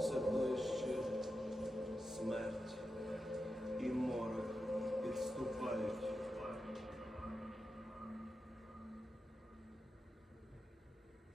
все ближче смерть і морок підступають.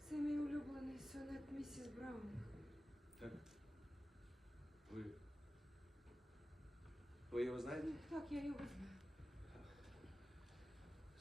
Це мій улюблений сонет місіс Браун. Так. Ви. Ви його знаєте? Так, я його знаю.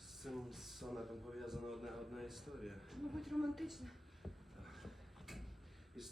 З цим сонетом пов'язана одна, одна історія. Мабуть, романтична.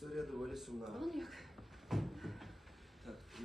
Історія доволі сумна. А вон як? Так, і...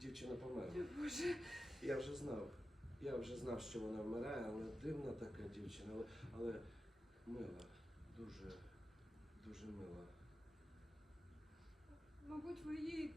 дівчина померла. Боже, Я вже знав. Я вже знав, що вона вмирає, але дивна така дівчина, але, але мила. Дуже, дуже мила. мабуть, ви їй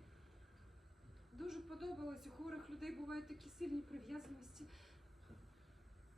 дуже подобалось. У хворих людей бувають такі сильні прив'язаності.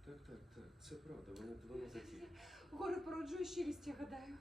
Так, так, так, це правда. Вони, вони такі. Горе породжує щирість, я гадаю.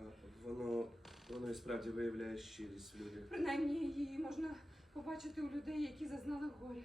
А, воно, воно і справді виявляє щирість в людях. Принаймні її можна побачити у людей, які зазнали горя.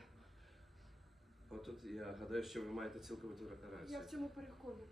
Отут я гадаю, що ви маєте цілковиту рацію. Я в цьому переконана.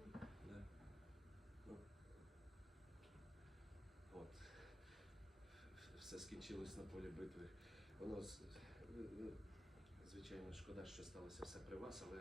Да. Ну. От. Все скінчилось на полі битви. Воно, ви- звичайно, шкода, що сталося все при вас, але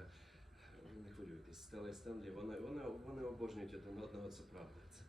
ви не хвилюйтесь. Стелла і Стенлі, вони, вони, вони обожнюють один одного, це правда. Це,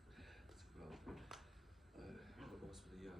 це правда. Е, Господи, я.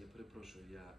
Я перепрошую, я.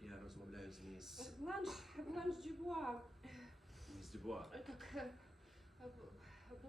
Я розмовляю з міс. Бланш, бланш Дюбуа. міс Дюбуа. Так, е, е,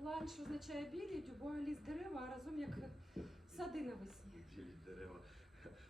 бланш означає білі, дюбуа ліс дерева, а разом як сади навесні. Білі дерева.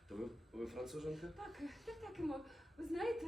То ви, ви француженка? Так, е, так, так. Ви знаєте,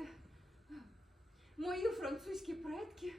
мої французькі предки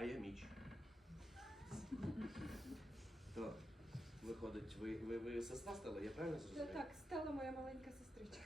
А я міч. То, виходить, ви, ви, ви сестра стала, я правильно зрозумів? Так, стала моя маленька сестричка.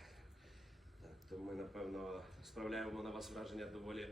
Так, то ми, напевно, справляємо на вас враження доволі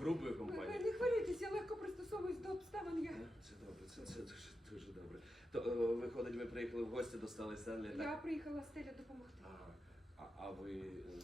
грубої Ви, ви компанії. не хвилюйтесь, я легко пристосовуюсь до обставин. Я, Це добре, це, це дуже, дуже добре. То, е, виходить, ви приїхали в гості до Стали Стенлі, так? я приїхала стеля допомогти. А, а, а ви...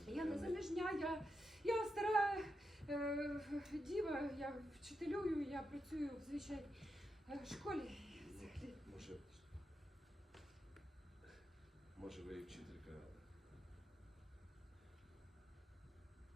е, Я не заміжня, я, я стара е, діва, я вчителюю, я працюю в звичайній е, школі. Взагалі. Може... Може, ви і вчителька...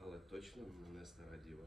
Але точно не стара діва.